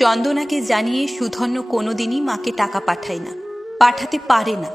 চন্দনাকে জানিয়ে সুধন্য কোনোদিনই মাকে টাকা পাঠায় না, পাঠাতে পারে না।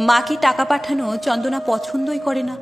মাকে টাকা পাঠানো চন্দনা পছন্দই করে না।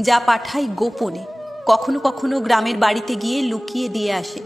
যা পাঠায় গোপনে, কখনো কখনো গ্রামের বাড়িতে গিয়ে লুকিয়ে দিয়ে আসে।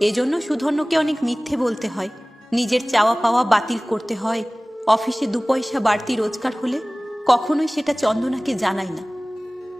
এজন্য সুধন্যকে অনেক মিথ্যে বলতে হয়। নিজের চাওয়া পাওয়া বাতিল করতে হয়। অফিসে দু পয়সা বাড়তি রোজগার হলে কখনোই সেটা চন্দনাকে জানায় না।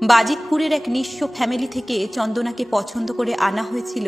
বাজিতপুরের এক নিঃস্ব ফ্যামিলি থেকে চন্দনাকে পছন্দ করে আনা হয়েছিল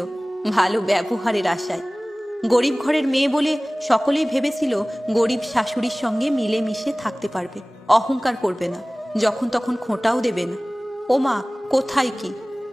ভালো ব্যবহারের আশায়। গরিব ঘরের মেয়ে বলে সকলেই ভেবেছিল গরিব শাশুড়ির সঙ্গে মিলেমিশে থাকতে পারবে। অহংকার করবে না। যখন তখন খোঁটাও দেবে না। ও মা কোথায় কি?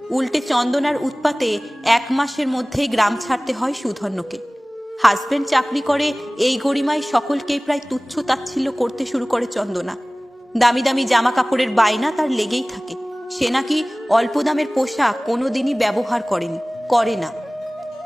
উল্টে চন্দনার উৎপাতে এক মাসের মধ্যেই গ্রাম ছাড়তে হয় সুধন্যকে। হাজব্যান্ড চাকরি করে, এই গরিমায় সকলকেই প্রায় তুচ্ছ তাচ্ছিল্য করতে শুরু করে চন্দনা। দামি দামি জামা কাপড়ের বায়না তার লেগেই থাকে। সে নাকি অল্প দামের পোশাক কোনোদিনই ব্যবহার করেনি, করে না।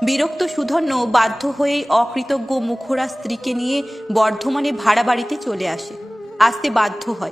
বিরক্ত সুধন্য বাধ্য হয়েই অকৃতজ্ঞ মুখরা স্ত্রীকে নিয়ে বর্ধমানে ভাড়া বাড়িতে চলে আসে। আসতে বাধ্য হয়।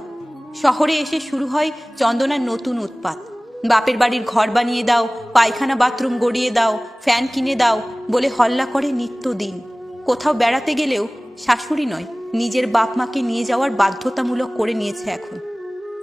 শহরে এসে শুরু হয় চন্দনার নতুন উৎপাত। বাপের বাড়ির ঘর বানিয়ে দাও, পায়খানা বাথরুম গড়িয়ে দাও, ফ্যান কিনে দাও বলে হল্লা করে নিত্যদিন। কোথাও বেড়াতে গেলেও শাশুড়ি নয়, নিজের বাপ মাকে নিয়ে যাওয়ার বাধ্যতামূলক করে নিয়েছে এখন।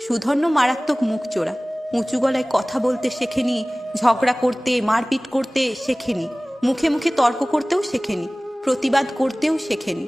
সুধন্য মারাত্মক মুখ চোরা। উঁচু গলায় কথা বলতে শেখেনি, ঝগড়া করতে, মারপিট করতে শেখেনি। মুখে মুখে তর্ক করতেও শেখেনি, প্রতিবাদ করতেও শেখেনি।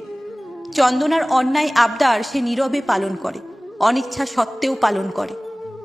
চন্দনার অন্যায় আবদার সে নীরবে পালন করে, অনিচ্ছা সত্ত্বেও পালন করে।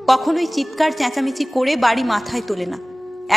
কখনোই চিৎকার চেঁচামেচি করে বাড়ি মাথায় তোলে না।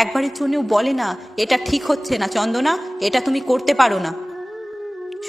একবারের জন্যও বলে না, এটা ঠিক হচ্ছে না চন্দনা, এটা তুমি করতে পারো না।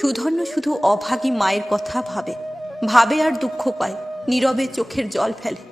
সুধন্য শুধু অভাগী মায়ের কথা ভাবে ভাবে আর দুঃখ পায়, নীরবে চোখের জল ফেলে।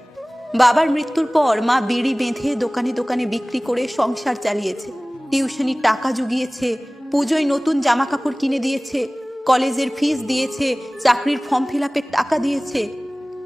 বাবার মৃত্যুর পর মা বিড়ি বেঁধে দোকানে দোকানে বিক্রি করে সংসার চালিয়েছে। টিউশনির টাকা জুগিয়েছে, পুজোয় নতুন জামা কাপড় কিনে দিয়েছে, কলেজের ফিস দিয়েছে, চাকরির ফর্ম ফিল টাকা দিয়েছে।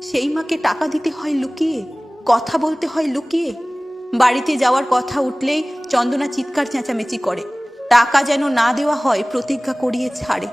সেই মাকে টাকা দিতে হয় লুকিয়ে, কথা বলতে হয় লুকিয়ে। বাড়িতে যাওয়ার কথা উঠলেই চন্দনা চিৎকার চেঁচামেচি করে। টাকা যেন না দেওয়া হয়, প্রতিজ্ঞা করিয়ে ছাড়ে।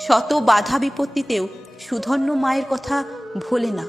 শত বাধা বিপত্তিতেও সুধন্য মায়ের কথা ভোলে না।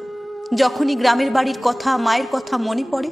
যখনই গ্রামের বাড়ির কথা, মায়ের কথা মনে পড়ে,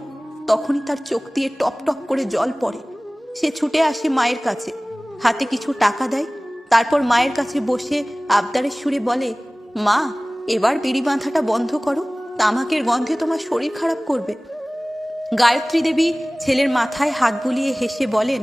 তখনই তার চোখ দিয়ে টপ টপ করে জল পড়ে। সে ছুটে আসে মায়ের কাছে। হাতে কিছু টাকা দেয়, তারপর মায়ের কাছে বসে আবদারের সুরে বলে, মা, এবার বিড়ি বাঁধাটা বন্ধ করো, তামাকের গন্ধে তোমার শরীর খারাপ করবে। গায়ত্রী দেবী ছেলের মাথায় হাত বুলিয়ে হেসে বলেন,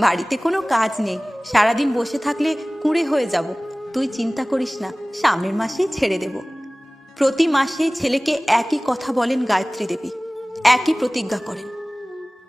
বাড়িতে কোনো কাজ নেই, সারাদিন বসে থাকলে কুঁড়ে হয়ে যাব। তুই চিন্তা করিস না, সামনের মাসেই ছেড়ে দেব। প্রতি মাসে ছেলেকে একই কথা বলেন গায়ত্রী দেবী, একই প্রতিজ্ঞা করেন।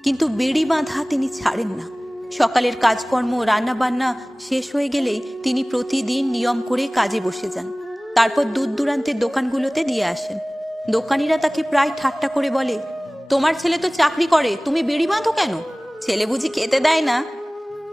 কিন্তু বিড়ি বাঁধা তিনি ছাড়েন না। সকালের কাজকর্ম রান্নাবান্না শেষ হয়ে গেলেই তিনি প্রতিদিন নিয়ম করে কাজে বসে যান। তারপর দূর দূরান্তের দোকানগুলোতে দিয়ে আসেন। দোকানিরা তাকে প্রায় ঠাট্টা করে বলে, তোমার ছেলে তো চাকরি করে, তুমি বিড়ি বাঁধো কেন? ছেলে বুঝি খেতে দেয় না?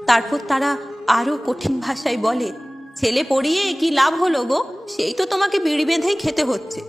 তারপর তারা আরও কঠিন ভাষায় বলে, ছেলে পড়িয়ে কি লাভ হলো গো? সেই তো তোমাকে বিড়ি বেঁধেই খেতে হচ্ছে।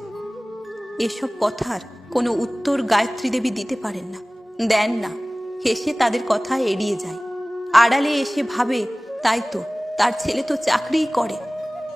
এসব কথার কোনো উত্তর গায়ত্রী দেবী দিতে পারেন না। দেন না। হেসে তাদের কথা এড়িয়ে যায়। আড়ালে এসে ভাবে, তাই তো, তার ছেলে তো চাকরিই করে।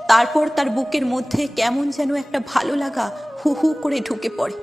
তারপর তার বুকের মধ্যে কেমন যেন একটা ভালো লাগা হু হু করে ঢুকে পড়ে।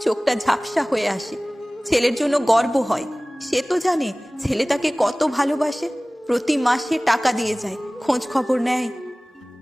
চোখটা ঝাপসা হয়ে আসে। ছেলের জন্য গর্ব হয়। সে তো জানে ছেলে তাকে কত ভালোবাসে। প্রতি মাসে টাকা দিয়ে যায়। খোঁজ খবর নেয়।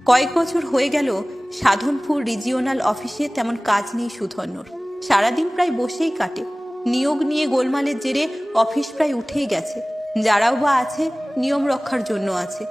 কয়েক বছর হয়ে গেল, সাধনপুর রিজিওনাল অফিসে তেমন কাজ নেই সুধন্যর। সারাদিন প্রায় বসেই কাটে। নিয়োগ নিয়ে গোলমালের জেরে অফিস প্রায় উঠেই গেছে। যারাও বা আছে, নিয়ম রক্ষার জন্য আছে।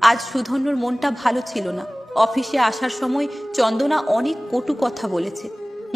আজ সুধন্যর মনটা ভালো ছিল না। অফিসে আসার সময় চন্দনা অনেক কটু কথা বলেছে।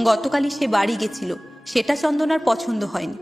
গতকালই সে বাড়ি গেছিল। সেটা চন্দনার পছন্দ হয়নি।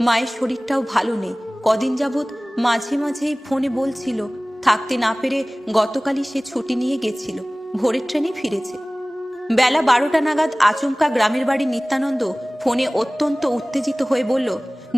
মায়ের শরীরটাও ভালো নেই। কদিন যাবৎ মাঝে মাঝেই ফোনে বলছিল, থাকতে না পেরে গতকালই সে ছুটি নিয়ে গেছিল। ভোরের ট্রেনে ফিরেছে। বেলা বারোটা নাগাদ আচমকা গ্রামের বাড়ি নিত্যানন্দ ফোনে অত্যন্ত উত্তেজিত হয়ে বলল,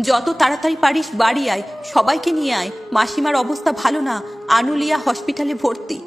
যত তাড়াতাড়ি পারিস বাড়ি আয়, সবাইকে নিয়ে আয়, মাসিমার অবস্থা ভালো না, আনুলিয়া হসপিটালে ভর্তি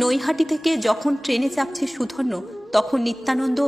নৈহাটি থেকে যখন ট্রেনে চাপছে সুধন্য তখন নিত্যানন্দ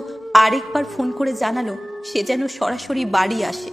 আরেকবার ফোন করে জানালো, সে যেন সরাসরি বাড়ি আসে।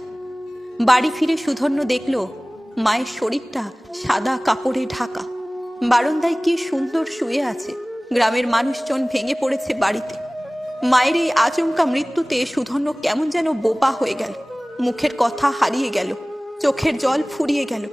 বাড়ি ফিরে সুধন্য দেখল, মায়ের শরীরটা সাদা কাপড়ে ঢাকা। বারান্দায় কি সুন্দর শুয়ে আছে, গ্রামের মানুষজন ভেঙে পড়েছে বাড়িতে। মায়ের এই আচমকা মৃত্যুতে সুধন্য কেমন যেন বোপা হয়ে গেল। মুখের কথা হারিয়ে গেল। চোখের জল ফুরিয়ে গেল।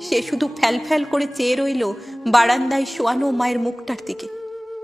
সে শুধু ফ্যাল ফ্যাল করে চেয়ে রইল বারান্দায় শোয়ানো মায়ের মুখটার দিকে।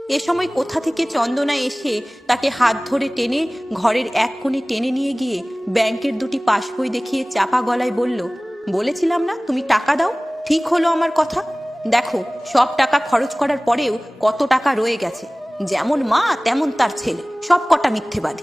এ সময় কোথা থেকে চন্দনা এসে তাকে হাত ধরে টেনে ঘরের এক কোণে টেনে নিয়ে গিয়ে ব্যাংকের দুটি পাসবই দেখিয়ে চাপা গলায় বলল, বলেছিলাম না তুমি টাকা দাও? ঠিক হলো আমার কথা। দেখো, সব টাকা খরচ করার পরেও কত টাকা রয়ে গেছে। যেমন মা, তেমন তার ছেলে। সব কটা মিথ্যেবাদী।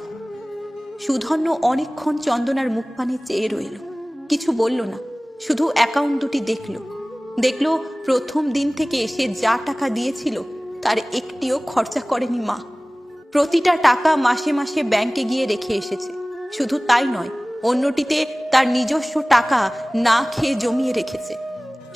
সুধন্য অনেকক্ষণ চন্দনার মুখ পানে চেয়ে রইল। কিছু বলল না। শুধু অ্যাকাউন্ট দুটি দেখল। দেখল প্রথম দিন থেকে সে যা টাকা দিয়েছিল, তার একটিও খরচা করেনি মা। প্রতিটা টাকা মাসে মাসে ব্যাংকে গিয়ে রেখে এসেছে। শুধু তাই নয়, অন্যটিতে তার নিজস্ব টাকা না খেয়ে জমিয়ে রেখেছে।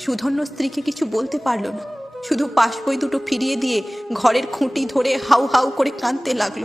সুধন্য স্ত্রীকে কিছু বলতে পারল না। শুধু পাসবই দুটো ফিরিয়ে দিয়ে ঘরের খুঁটি ধরে হাউ হাউ করে কাঁদতে লাগল।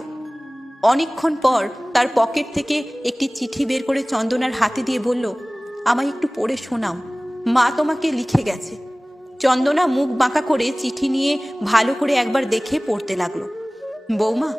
অনেকক্ষণ পর তার পকেট থেকে একটি চিঠি বের করে চন্দনার হাতে দিয়ে বলল, আমায় একটু পড়ে শোনাও। মা তোমাকে লিখে গেছে। চন্দনা মুখ বাঁকা করে চিঠি নিয়ে ভালো করে একবার দেখে পড়তে লাগল। বৌমা,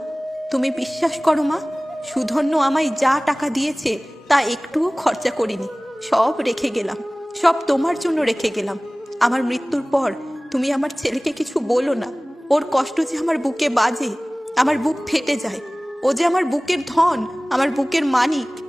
তুমি বিশ্বাস করো মা, সুধন্য আমায় যা টাকা দিয়েছে তা একটুও খরচা করিনি। সব রেখে গেলাম। সব তোমার জন্য রেখে গেলাম। আমার মৃত্যুর পর তুমি আমার ছেলেকে কিছু বলো না। ওর কষ্ট যে আমার বুকে বাজে, আমার বুক ফেটে যায়। ও যে আমার বুকের ধন, আমার বুকের মানিক।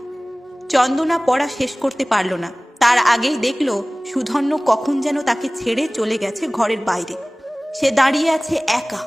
চন্দনা পড়া শেষ করতে পারল না। তার আগেই দেখল সুধন্য কখন যেন তাকে ছেড়ে চলে গেছে ঘরের বাইরে। সে দাঁড়িয়ে আছে একা,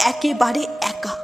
একেবারে একা।